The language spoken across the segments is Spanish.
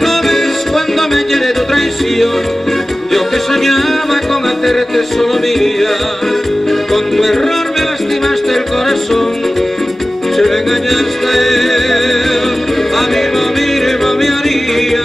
No ves cuando me llené tu traición, yo que soñaba con hacerte solo mía. Con tu error me lastimaste el corazón, se lo engañaste a mí lo mismo me haría.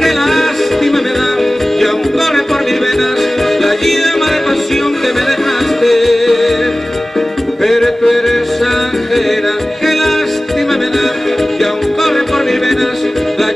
Qué lástima me da, y aún corre por mis venas la llama de pasión que me dejaste. Pero tú eres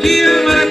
la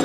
No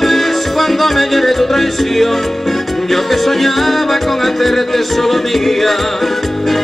ves cuando me llevé tu traición, yo que soñaba con hacerte solo mía.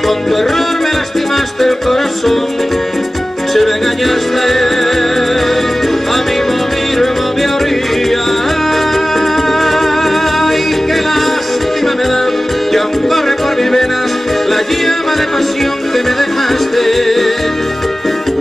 Con tu error me lastimaste el corazón, se lo engañaste a amigo mismo me haría. Ay, qué lástima me da, y aún corre por mis venas la llama de pasión que me dejaste.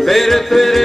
Pero tú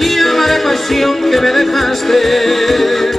llama de pasión que me dejaste.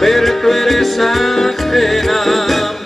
Pero tú eres ajena.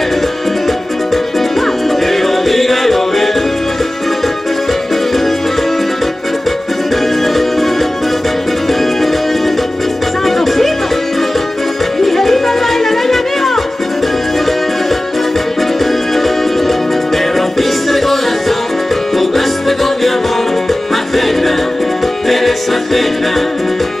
Eres